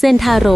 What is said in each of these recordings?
เซนทาโร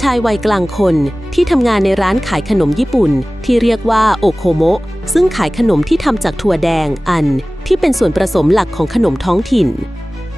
ชายวัยกลางคนที่ทำงานในร้านขายขนมญี่ปุ่น ที่เรียกว่าโอโคโมะซึ่งขายขนมที่ทำจากถั่วแดงอัน ที่เป็นส่วนผสมหลักของขนมท้องถิ่น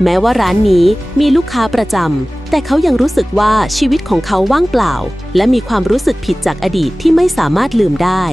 แม้ว่าร้านนี้มีลูกค้าประจำแต่เขายังรู้สึกว่าชีวิตของเขาว่างเปล่า และมีความรู้สึกผิดจากอดีตที่ไม่สามารถลืมได้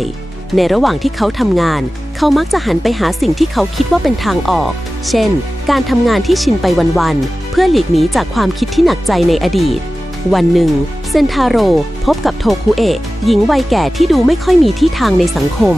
ในระหว่างที่เขาทำงาน เขามักจะหันไปหาสิ่งที่เขาคิดว่าเป็นทางออก เช่น การทำงานที่ชินไปวันๆเพื่อหลีกหนีจากความคิดที่หนักใจในอดีต วันหนึ่ง เซนทาโรพบกับโทคุเอะหญิงวัยแก่ที่ดูไม่ค่อยมีที่ทางในสังคม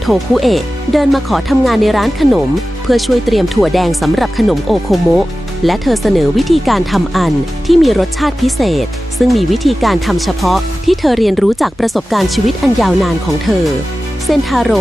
โทคุเอะเดินมาขอทำงานในร้านขนม เพื่อช่วยเตรียมถั่วแดงสำหรับขนมโอโคโมะและเธอเสนอวิธีการทำอันที่มีรสชาติพิเศษ ซึ่งมีวิธีการทำเฉพาะที่เธอเรียนรู้จากประสบการณ์ชีวิตอันยาวนานของเธอ เซนทาโร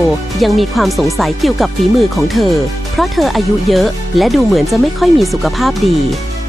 ยังมีความสงสัยเกี่ยวกับฝีมือของเธอ เพราะเธออายุเยอะ และดูเหมือนจะไม่ค่อยมีสุขภาพดี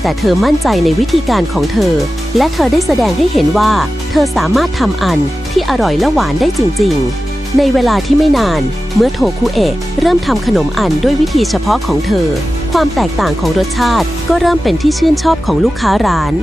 แต่เธอมั่นใจในวิธีการของเธอ และเธอได้แสดงให้เห็นว่า เธอสามารถทำอันที่อร่อยและหวานได้จริง ๆ ในเวลาที่ไม่นาน เมื่อโทคุเอะเริ่มทำขนมอันด้วยวิธีเฉพาะของเธอ ความแตกต่างของรสชาติก็เริ่มเป็นที่ชื่นชอบของลูกค้าร้าน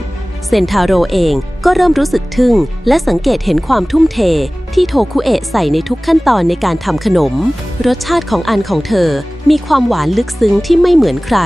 เซนทาโรเองก็เริ่มรู้สึกทึ่ง และสังเกตเห็นความทุ่มเท ที่โทคุเอะใส่ในทุกขั้นตอนในการทำขนม รสชาติของอันของเธอ มีความหวานลึกซึ้งที่ไม่เหมือนใคร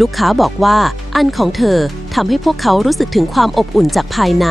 ลูกค้าบอกว่า อันของเธอทำให้พวกเขารู้สึกถึงความอบอุ่นจากภายใน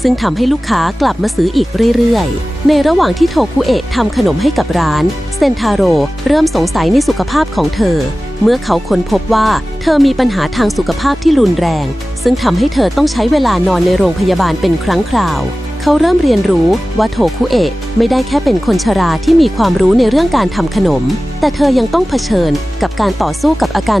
ซึ่งทำให้ลูกค้ากลับมาซื้ออีกเรื่อยๆ ในระหว่างที่โทคุเอะทำขนมให้กับร้าน เซนทาโรเริ่มสงสัยในสุขภาพของเธอ เมื่อเขาค้นพบว่า เธอมีปัญหาทางสุขภาพที่รุนแรง ซึ่งทำให้เธอต้องใช้เวลานอนในโรงพยาบาลเป็นครั้งคราว เขาเริ่มเรียนรู้ว่าโทคุเอะไม่ได้แค่เป็นคนชราที่มีความรู้ในเรื่องการทำขนม แต่เธอยังต้องเผชิญกับการต่อสู้กับอาการ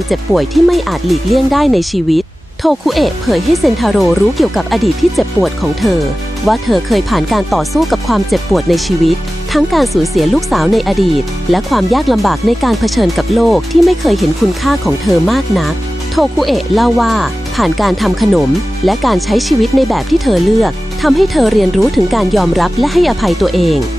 เจ็บป่วยที่ไม่อาจหลีกเลี่ยงได้ในชีวิต โทคุเอะเผยให้เซนทาโร่รู้เกี่ยวกับอดีตที่เจ็บปวดของเธอ ว่าเธอเคยผ่านการต่อสู้กับความเจ็บปวดในชีวิต ทั้งการสูญเสียลูกสาวในอดีต และความยากลำบากในการเผชิญกับโลกที่ไม่เคยเห็นคุณค่าของเธอมากนัก โทคุเอะเล่าว่าผ่านการทำขนม และการใช้ชีวิตในแบบที่เธอเลือก ทำให้เธอเรียนรู้ถึงการยอมรับและให้อภัยตัวเอง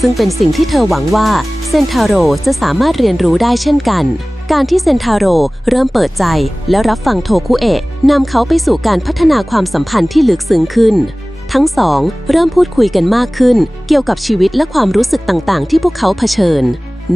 ซึ่งเป็นสิ่งที่เธอหวังว่าเซนทาโรจะสามารถเรียนรู้ได้เช่นกัน การที่เซนทาโรเริ่มเปิดใจและรับฟังโทคุเอะนำเขาไปสู่การพัฒนาความสัมพันธ์ที่ลึกซึ้งขึ้น ทั้งสองเริ่มพูดคุยกันมากขึ้น เกี่ยวกับชีวิตและความรู้สึกต่างๆ ที่พวกเขาเผชิญ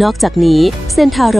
นอกจากนี้เซนทาโร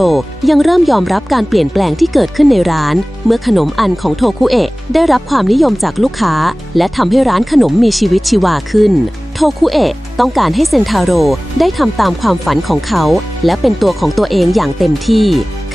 ยังเริ่มยอมรับการเปลี่ยนแปลงที่เกิดขึ้นในร้าน เมื่อขนมอันของโทคุเอะได้รับความนิยมจากลูกค้า และทำให้ร้านขนมมีชีวิตชีวาขึ้น โทคุเอะต้องการให้เซนทาโรได้ทำตามความฝันของเขา และเป็นตัวของตัวเองอย่างเต็มที่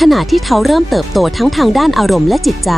ขณะที่เขาเริ่มเติบโตทั้งทางด้านอารมณ์และจิตใจ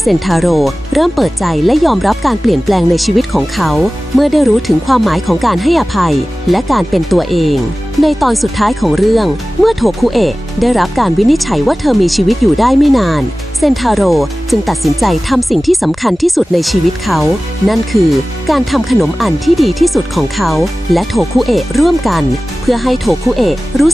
เซนทาโรเริ่มเปิดใจและยอมรับการเปลี่ยนแปลงในชีวิตของเขา เมื่อได้รู้ถึงความหมายของการให้อภัย และการเป็นตัวเอง ในตอนสุดท้ายของเรื่อง เมื่อโทคุเอะได้รับการวินิจฉัยว่าเธอมีชีวิตอยู่ได้ไม่นาน เซนทาโรจึงตัดสินใจทำสิ่งที่สำคัญที่สุดในชีวิตเขา นั่นคือการทำขนมอันที่ดีที่สุดของเขา และโทคุเอะร่วมกัน เพื่อให้โทคุเอะรู้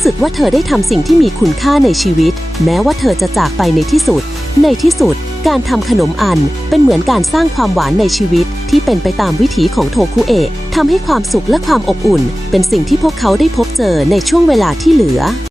สึกว่าเธอได้ทำสิ่งที่มีคุณค่าในชีวิต แม้ว่าเธอจะจากไปในที่สุด ในที่สุด การทำขนมอันเป็นเหมือนการสร้างความหวานในชีวิต ที่เป็นไปตามวิถีของโทคุเอะทำให้ความสุขและความอบอุ่น เป็นสิ่งที่พวกเขาได้พบเจอในช่วงเวลาที่เหลือ